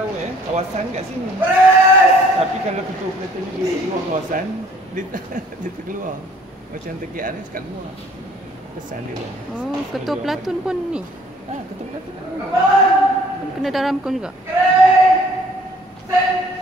tahu eh kawasan kat sini. Tapi kalau ketua platoon ni duduk luar kawasan, dia, dia terkeluar. Macam TKR ni sekat luar. Pesan dia. Oh, ketua pelatun pun ni. Ah, ketua platoon. Kena daramkan juga. perempuan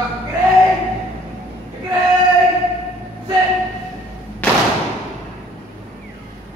Gerak kering. Kering. Set.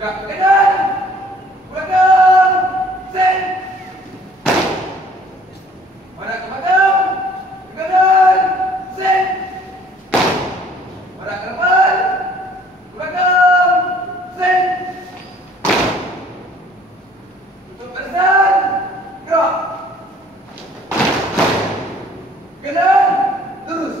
Gerak ke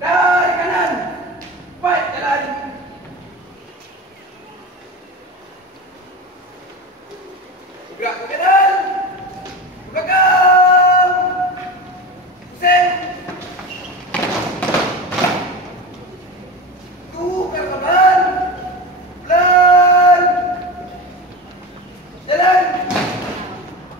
No!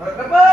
Maragdapan!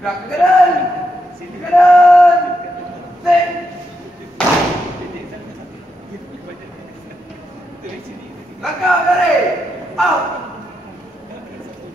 Gerak ke kanan. Sini ke kanan. Sen. Langkah kiri. Out.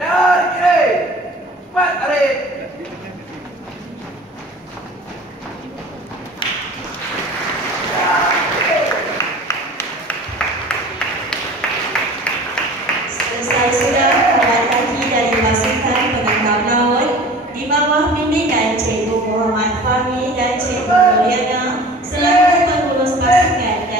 Dan kiri. Cepat tarik. Thank you.